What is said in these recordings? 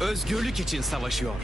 özgürlük için savaşıyor.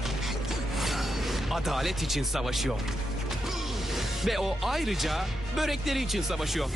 Adalet için savaşıyor. Ve o ayrıca börekleri için savaşıyor.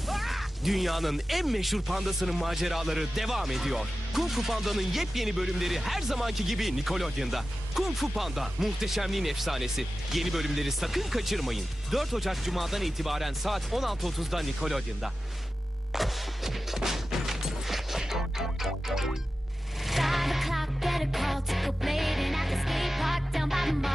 Dünyanın en meşhur pandasının maceraları devam ediyor. Kung Fu Panda'nın yepyeni bölümleri her zamanki gibi Nickelodeon'da. Kung Fu Panda, muhteşemliğin efsanesi. Yeni bölümleri sakın kaçırmayın. 4 Ocak Cuma'dan itibaren saat 16.30'da Nickelodeon'da.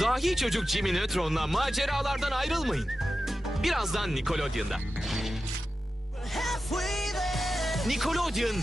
Dahi çocuk Jimmy Neutron'la maceralardan ayrılmayın. Birazdan Nickelodeon'da. Nickelodeon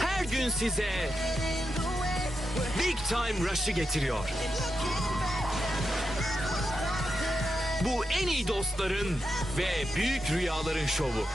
her gün size Big Time Rush'ı getiriyor. Bu en iyi dostların ve büyük rüyaların şovu.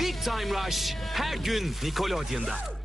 Big Time Rush her gün Nickelodeon'da.